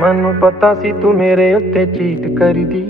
ਮੈਨੂੰ ਪਤਾ ਸੀ ਤੂੰ ਮੇਰੇ ਉੱਤੇ ਚੀਟ ਕਰਦੀ।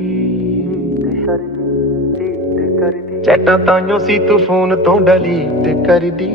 ਚੈਟਾਂ ਤਾਈਓ ਸੀ ਤੂੰ ਫੋਨ ਤੋਂ ਡਲੀਟ ਕਰਦੀ।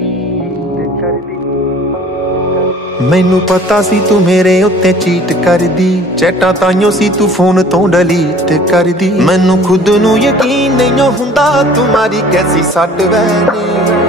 ਮੈਨੂੰ ਪਤਾ ਸੀ ਤੂੰ ਮੇਰੇ ਉੱਤੇ ਚੀਟ ਕਰਦੀ। ਚੈਟਾਂ ਤਾਈਓ ਸੀ ਤੂੰ ਫੋਨ ਤੋਂ ਡਲੀਟ ਕਰਦੀ। ਮੈਨੂੰ ਖੁਦ ਨੂੰ ਯਕੀਨ ਨਹੀਂ ਹੁੰਦਾ ਤੂੰ ਮਾਰੀ ਕੈਸੀ ਸੱਟ ਵੈਨੀ।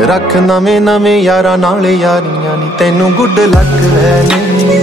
ਰੱਖ ਨਵੇਂ ਨਵੇਂ ਯਾਰਾਂ ਨਾਲ ਯਾਰੀਆਂ ਨਹੀਂ ਤੈਨੂੰ ਗੁੱਡ ਲੱਕ ਹੈ ਨੀ।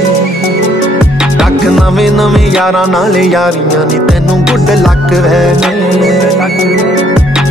ਰੱਖ ਨਵੇਂ ਨਵੇਂ ਯਾਰਾਂ ਨਾਲ ਯਾਰੀਆਂ ਨਹੀਂ ਤੈਨੂੰ ਗੁੱਡ ਲੱਕ ਹੈ ਨੀ।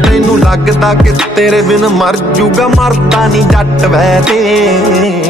ਤੈਨੂੰ ਲੱਗਦਾ ਕਿ ਤੇਰੇ ਬਿਨ ਮਰ ਜੂਗਾ, ਮਰਦਾ ਨਹੀਂ ਜੱਟ ਵੈ ਤੇ।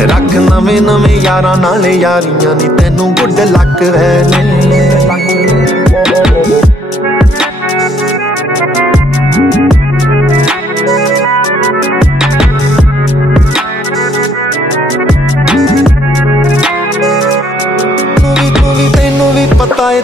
ਰੱਖ ਨਵੇਂ ਨਵੇਂ ਯਾਰਾਂ ਨਾਲ ਯਾਰੀਆਂ ਨੀ, ਤੈਨੂੰ ਗੁੱਡ ਲੱਕ ਹੈ ਨੀ।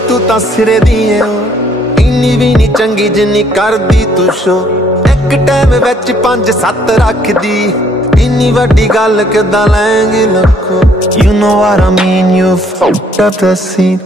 ਤੂੰ ਤਾਂ ਸਿਰੇ ਦੀ ਐ ਇੰਨੀ ਵੀ ਨਹੀਂ ਚੰਗੀ ਜਿੰਨੀ ਕਰਦੀ ਤੂੰ ਸ਼ੋ। ਇੱਕ ਟਾਈਮ ਵਿੱਚ ਪੰਜ ਸੱਤ ਰੱਖਦੀ। ਇੰਨੀ ਵੱਡੀ ਗੱਲ ਕਿਦਾਂ ਲੈਂਗੀ ਲੱਖੋ। You know what I mean you fucked up the scene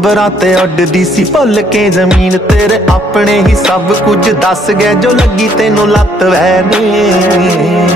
ਅੰਬਰਾਂ ਤੇ ਉੱਡਦੀ ਸੀ, ਭੁੱਲ ਕੇ ਜ਼ਮੀਨ ਤੇਰੇ ਆਪਣੇ ਹੀ ਸਭ ਕੁਝ ਦੱਸ ਗਿਆ ਜੋ ਲੱਗੀ ਤੈਨੂੰ ਲੱਤ ਵੈ ਨੇ।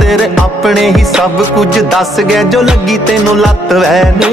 ਤੇਰੇ ਆਪਣੇ ਹੀ ਸਭ ਕੁਝ ਦੱਸ ਗਿਆ ਜੋ ਲੱਗੀ ਤੈਨੂੰ ਲੱਤ ਵੈ ਨੇ।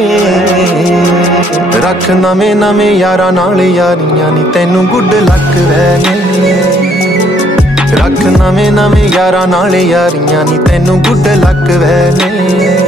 ਰੱਖ ਨਵੇਂ ਨਵੇਂ ਯਾਰਾਂ ਨਾਲ ਯਾਰੀਆਂ ਨਹੀਂ ਤੈਨੂੰ ਗੁੱਡ ਲੱਕ ਵੈ ਨੇ। ਰੱਖ ਨਵੇਂ ਨਵੇਂ ਯਾਰਾਂ ਨਾਲ ਯਾਰੀਆਂ ਨਹੀਂ ਤੈਨੂੰ ਗੁੱਡ ਲੱਕ ਵੈ ਨੇ।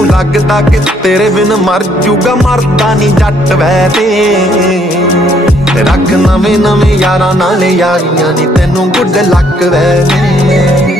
ਤੈਨੂੰ ਲੱਗਦਾ ਕਿ ਤੇਰੇ ਬਿਨ ਮਰ ਜੂਗਾ, ਮਰਦਾ ਨਹੀਂ ਜੱਟ ਵੈ ਤੇ। ਰੱਖ ਨਵੇਂ ਨਵੇਂ ਯਾਰਾਂ, ਨਾਲ ਯਾਰੀਆਂ ਨਹੀਂ ਤੈਨੂੰ ਗੁੱਡ ਲੱਕ ਵੈ ਨੇ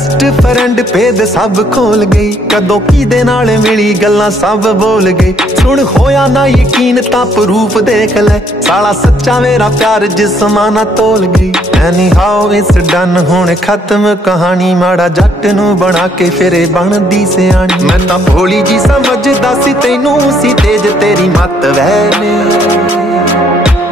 ਬੈਸਟ ਫਰੈਂਡ ਪੇਦ ਸਭ ਖੋਲ ਗਈ। ਕਦੋਂ ਕਿਦੇ ਨਾਲ ਮਿਲੀ ਗੱਲਾਂ ਸਭ ਬੋਲ ਗਈ। ਸੁਣ ਹੋਇਆ ਨਾ ਯਕੀਨ ਤਾਂ ਪ੍ਰੂਫ ਦੇਖ ਲੈ। ਸਾਲਾ ਸੱਚਾ ਮੇਰਾ ਪਿਆਰ ਜਿਸਮਾਨਾ ਤੋਲ ਗਈ। ਐਨੀ ਹਾਉ ਇਸ ਡਨ ਹੁਣ ਖਤਮ ਕਹਾਣੀ ਮਾੜਾ ਜੱਟ ਨੂੰ ਬਣਾ ਕੇ ਫਿਰੇ ਬਣਦੀ ਸਿਆਣੀ। ਮੈਂ ਤਾਂ ਭੋਲੀ ਜੀ ਸਮਝਦਾ ਸੀ ਤੈਨੂੰ ਸੀ ਤੇਜ ਤੇਰੀ ਮਤ ਵੈ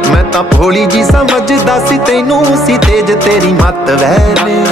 ਮੈਂ ਤਾਂ ਭੋਲੀ ਜੀ ਸਮਝਦਾ ਸੀ ਤੈਨੂੰ ਸੀ ਤੇਰੀ ਮੱਤ ਵੈਨੇ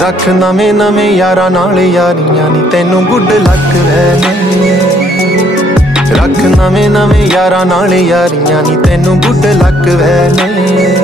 ਰੱਖ ਨਵੇਂ ਨਵੇਂ ਯਾਰਾਂ ਨਾਲ ਯਾਰੀਆਂ ਨਹੀਂ ਤੈਨੂੰ ਗੁੱਡ ਲੱਕ ਰਹਿਣੇ ਰੱਖ ਨਵੇਂ ਨਵੇਂ ਯਾਰਾਂ ਨਾਲ ਯਾਰੀਆਂ ਨਹੀਂ ਤੈਨੂੰ ਗੁੱਡ ਲੱਕ ਰਹਿਣੇ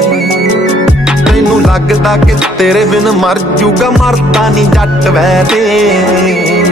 ਤੈਨੂੰ ਲੱਗਦਾ ਕਿ ਤੇਰੇ ਬਿਨ ਮਰ ਜੂਗਾ, ਮਰਦਾ ਨਹੀਂ ਜੱਟ ਵੈ ਤੇ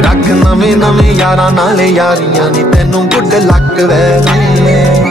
ਰੱਖ ਨਵੇਂ ਨਵੇਂ ਯਾਰਾਂ ਨਾਲ ਯਾਰੀਆਂ ਨਹੀਂ ਤੈਨੂੰ ਗੁੱਡ ਲੱਕ ਵੈ